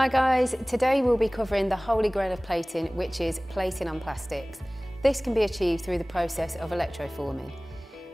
Hi guys, today we'll be covering the holy grail of plating, which is plating on plastics. This can be achieved through the process of electroforming.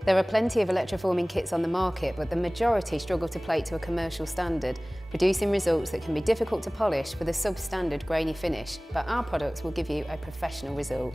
There are plenty of electroforming kits on the market, but the majority struggle to plate to a commercial standard, producing results that can be difficult to polish with a substandard grainy finish, but our products will give you a professional result.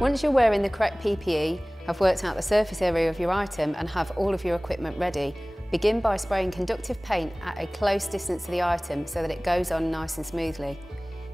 Once you're wearing the correct PPE, have worked out the surface area of your item and have all of your equipment ready, Begin by spraying conductive paint at a close distance to the item so that it goes on nice and smoothly.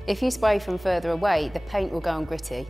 If you spray from further away, the paint will go on gritty.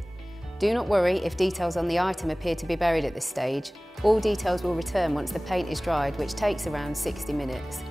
Do not worry if details on the item appear to be buried at this stage. All details will return once the paint is dried, which takes around 60 minutes.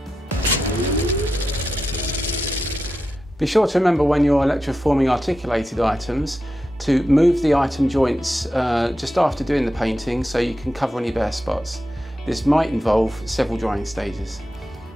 Be sure to remember when you're electroforming articulated items to move the item joints uh, just after doing the painting so you can cover any bare spots. This might involve several drying stages.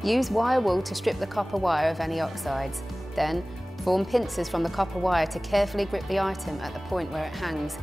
Use wire wool to strip the copper wire of any oxides. Then, form pincers from the copper wire to carefully grip the item at the point where it hangs.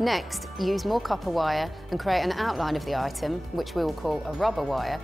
Next, use more copper wire and create an outline of the item, which we will call a robber wire,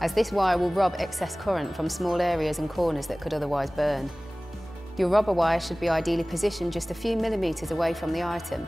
as this wire will rob excess current from small areas and corners that could otherwise burn. Your robber wire should be ideally positioned just a few millimetres away from the item.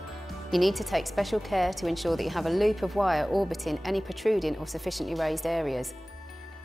You need to take special care to ensure that you have a loop of wire orbiting any protruding or sufficiently raised areas.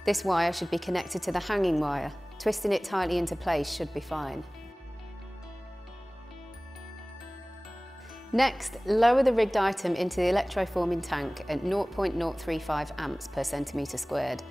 This wire should be connected to the hanging wire. Twisting it tightly into place should be fine. Next, lower the rigged item into the electroforming tank at 0.035 amps per centimetre squared.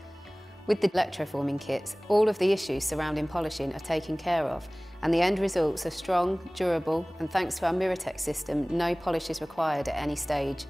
With the electroforming kits, all of the issues surrounding polishing are taken care of and the end results are strong, durable and thanks to our Mirror-Tech system, no polish is required at any stage.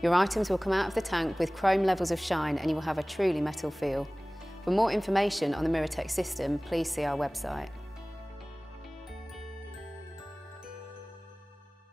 Your items will come out of the tank with chrome levels of shine and you will have a truly metal feel. For more information on the Mirror-Tech system, please see our website.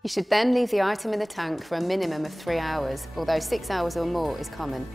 You should then leave the item in the tank for a minimum of three hours, although six hours or more is common.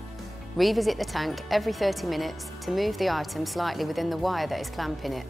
Revisit the tank every 30 minutes to move the item slightly within the wire that is clamping it.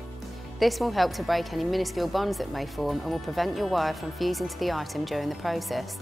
This will help to break any minuscule bonds that may form and will prevent your wire from fusing to the item during the process.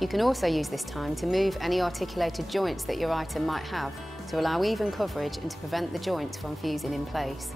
You can also use this time to move any articulated joints that your item might have to allow even coverage and to prevent the joints from fusing in place.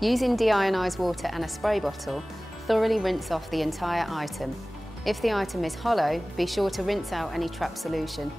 Using deionised water and a spray bottle, thoroughly rinse off the entire item. If the item is hollow, be sure to rinse out any trapped solution.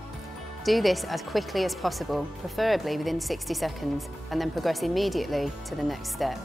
Do this as quickly as possible, preferably within 60 seconds, and then progress immediately to the next step.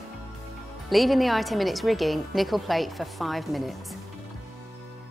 Leaving the item in its rigging, nickel plate for five minutes.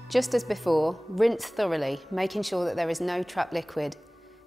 Just as before, rinse thoroughly, making sure that there is no trapped liquid.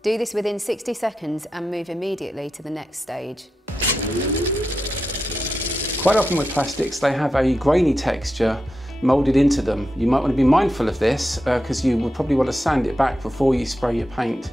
Do this within 60 seconds and move immediately to the next stage. Quite often with plastics, they have a grainy texture molded into them. You might want to be mindful of this because uh, you would probably want to sand it back before you spray your paint.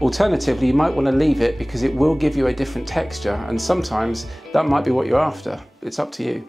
Alternatively, you might want to leave it because it will give you a different texture and sometimes that might be what you're after. It's up to you.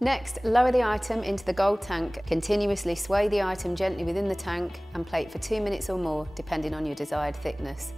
Next, lower the item into the gold tank. Continuously sway the item gently within the tank and plate for two minutes or more, depending on your desired thickness.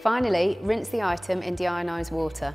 Finally, rinse the item in deionised water.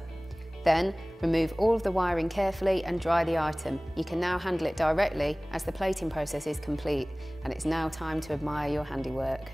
Then, remove all of the wiring carefully and dry the item. You can now handle it directly as the plating process is complete and it's now time to admire your handiwork.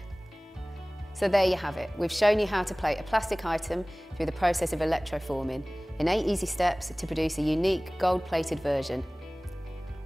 So there you have it. We've shown you how to plate a plastic item through the process of electroforming in eight easy steps to produce a unique gold-plated version.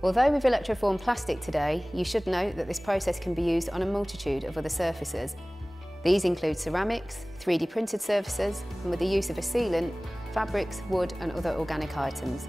Although we've electroformed plastic today, you should note that this process can be used on a multitude of other surfaces. These include ceramics, 3D printed surfaces, and with the use of a sealant, fabrics, wood and other organic items.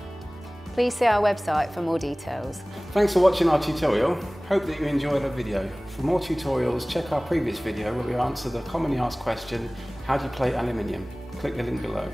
Please see our website for more details. Thanks for watching our tutorial. Hope that you enjoyed our video. For more tutorials, check our previous video where we answer the commonly asked question, how do you plate aluminium? Click the link below.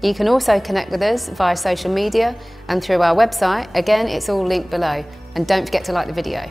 You can also connect with us via social media and through our website. Again, it's all linked below. And don't forget to like the video.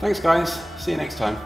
Thanks guys, see you next time.